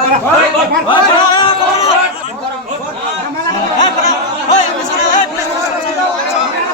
ભાઈ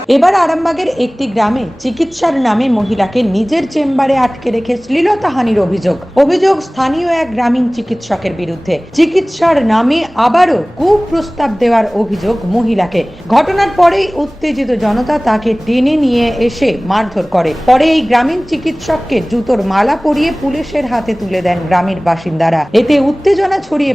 এবার আরামবাগের একটি গ্রামে চিকিৎসার নামে মহিলাকে নিজের চেম্বারে আটকে রেখে শ্লীলতাহানির অভিযোগ। অভিযোগ স্থানীয় এক গ্রামীণ চিকিৎসকের বিরুদ্ধে। চিকিৎসার নামে আবারও কুপ্রস্তাব দেওয়ার অভিযোগ মহিলাকে। ঘটনার পরেই উত্তেজিত জনতা তাকে টেনে নিয়ে এসে মারধর করে। পরে এই গ্রামীণ চিকিৎসককে জুতোর মালা পরিয়ে পুলিশের হাতে তুলে দেন গ্রামের বাসিন্দারা। এতে উত্তেজনা ছড়িয়ে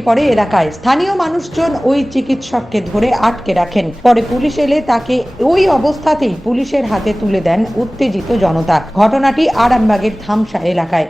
পড়ে এলাকায়। স্থানীয় মানুষজন ওই চিকিৎসককে ধরে আটকে রাখেন। পরে পুলিশ এলে তাকে ওই অবস্থাতেই পুলিশের হাতে তুলে দেন উত্তেজিত জনতা। ঘটনাটি আরামবাগের থামসা এলাকায়।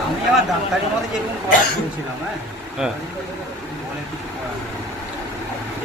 আমি আমার ডাক্তারের মধ্যে যেরকম পড়া করেছিলাম হ্যাঁ।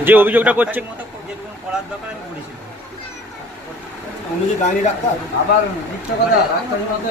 যে অভিযোগটা করছে যেরকম পড়ার দরকার আমি করেছিলাম উনি কি গাইনি ডাক্তার? আবার মিথ্যা কথা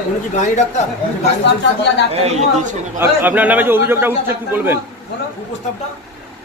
উনি কি গাইনি ডাক্তার? প্রস্তাবটা দিয়া ডাক্তারের মধ্যে আপ- আপনার নামে যে অভিযোগটা উঠছে কি বলবেন? বলো কুপ্রস্তাবটা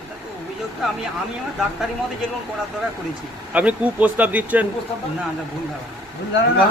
এটা তো অভিযোগটা আমি আমি আমার ডাক্তারের মধ্যে যেরকম পড়ার দরকার করেছি আপনি কুপ্রস্তাব দিচ্ছেন না না ভুল ধারণা ভুল ধারণা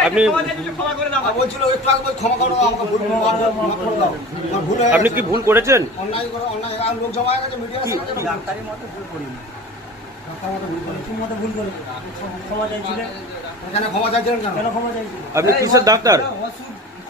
আপনি বলছিল একটু আগে ক্ষমা করো আমাকে ভুল করে দাও ভুল আপনি কি ভুল করেছেন অন্যায় করে অন্যায় আর লোক জমা হয়ে গেছে মিডিয়া আমি ডাক্তারের মধ্যে ভুল করিনি এখানে ক্ষমা কেন আপনি কিসের ডাক্তার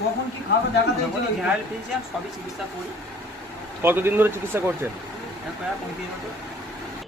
কখন কি খাব দেখা জেনারেল ফিজিশিয়ান সবই চিকিৎসা করি। কতদিন ধরে চিকিৎসা করছেন? এখন পঁয়ত্রিশ বছর।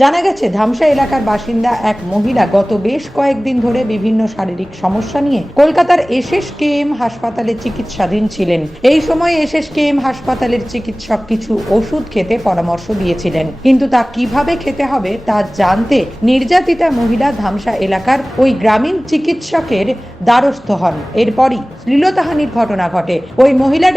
জানা গেছে ধামসা এলাকার বাসিন্দা এক মহিলা গত বেশ কয়েকদিন ধরে বিভিন্ন শারীরিক সমস্যা নিয়ে কলকাতার এসএস কেএম হাসপাতালে চিকিৎসাধীন ছিলেন। এই সময় এসএস কেএম হাসপাতালের চিকিৎসক কিছু ওষুধ খেতে পরামর্শ দিয়েছিলেন। কিন্তু তা কীভাবে খেতে হবে তা জানতে নির্যাতিতা মহিলা ধামসা এলাকার ওই গ্রামীণ চিকিৎসকের দ্বারস্থ হন। এরপরই শ্লীলতাহানির ঘটনা ঘটে। ওই মহিলা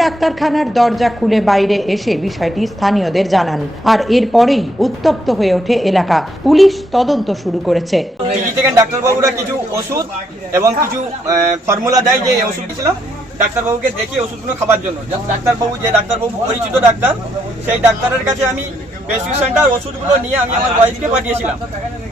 ডাক্তারখানার দরজা খুলে বাইরে এসে বিষয়টি স্থানীয়দের জানান। আর এরপরেই উত্তপ্ত হয়ে ওঠে এলাকা। পুলিশ তদন্ত শুরু করেছে। ডাক্তারবাবুরা কিছু ওষুধ এবং কিছু ফর্মুলা দেয় যে ওষুধ দিয়েছিলাম ডাক্তারবাবুকে দেখে ওষুধগুলো খাবার জন্য। ডাক্তারবাবু, যে ডাক্তারবাবু পরিচিত ডাক্তার, সেই ডাক্তারের কাছে আমি প্রেসক্রিপশনটা আর ওষুধগুলো নিয়ে আমি আমার ওয়াইফকে পাঠিয়েছিলাম।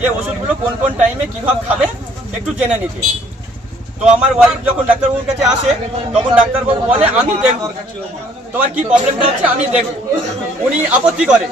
যে ওষুধগুলো কোন কোন টাইমে কীভাবে খাবে, একটু জেনে নিতে। তো আমার ওয়াইফ যখন ডাক্তারবাবুর কাছে আসে, তখন ডাক্তারবাবু বলে, আমি দেখব। তোমার কি প্রবলেমটা হচ্ছে? আমি দেখব। উনি আপত্তি করে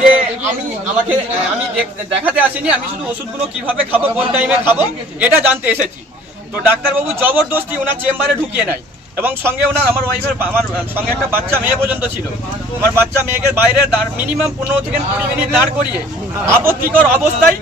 যে, আমি, আমাকে, আমি দেখ- দেখাতে আসিনি, আমি শুধু ওষুধগুলো কীভাবে খাব, কোন টাইমে খাব, এটা জানতে এসেছি। তো ডাক্তারবাবু জবরদস্তি ওনার চেম্বারে ঢুকিয়ে নেয় এবং সঙ্গে ওনার, আমার ওয়াইফের আমার, সঙ্গে একটা বাচ্চা মেয়ে পর্যন্ত ছিল। আমার বাচ্চা মেয়েকে বাইরে মিনিমাম পনেরো থেকে কুড়ি মিনিট দাঁড় করিয়ে, আপত্তিকর অবস্থায়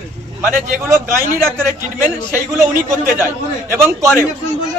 মানে যেগুলো গাইনি ডাক্তারের ট্রিটমেন্ট সেইগুলো উনি করতে যায় এবং করে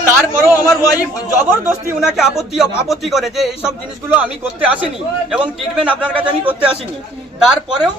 তারপরেও আমার ওয়াইফ জবরদস্তি উনাকে আপত্তি আপত্তি করে যে এইসব জিনিসগুলো আমি করতে আসিনি এবং ট্রিটমেন্ট আপনার কাছে আমি করতে আসিনি। তারপরেও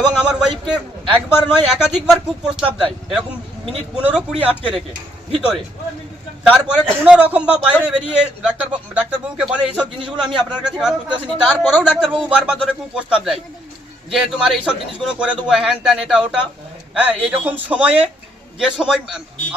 এবং আমার ওয়াইফকে একবার নয়, একাধিকবার খুব প্রস্তাব দেয়, এরকম মিনিট পনেরো কুড়ি আটকে রেখে ভিতরে। তারপরে কোনো রকম বা বাইরে বেরিয়ে ডাক্তার ডাক্তারবাবুকে বলে, এইসব জিনিসগুলো আমি আপনার কাছে কাজ করতে আসিনি। তারপরেও ডাক্তারবাবু বারবার ধরে খুব প্রস্তাব দেয় যে, তোমার এইসব জিনিসগুলো করে দেবো, হ্যান ত্যান, এটা, ওটা। হ্যাঁ এইরকম সময়ে যে সময়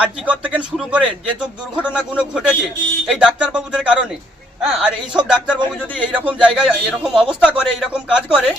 আর্যিকর থেকে শুরু করে যে সব দুর্ঘটনাগুলো ঘটেছে এই ডাক্তারবাবুদের কারণে। হ্যাঁ আর এইসব ডাক্তারবাবু যদি এইরকম জায়গায় এরকম অবস্থা করে এইরকম কাজ করে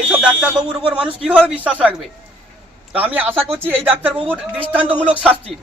এইসব ডাক্তারবাবুর উপর মানুষ কীভাবে বিশ্বাস রাখবে? তো আমি আশা করছি এই ডাক্তারবাবুর দৃষ্টান্তমূলক শাস্তির।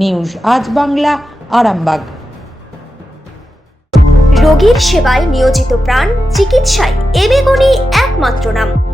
নিউজ আজ বাংলা আরামবাগ। রোগীর সেবায় নিয়োজিত প্রাণ চিকিৎসায় এবেগুনি একমাত্র নাম।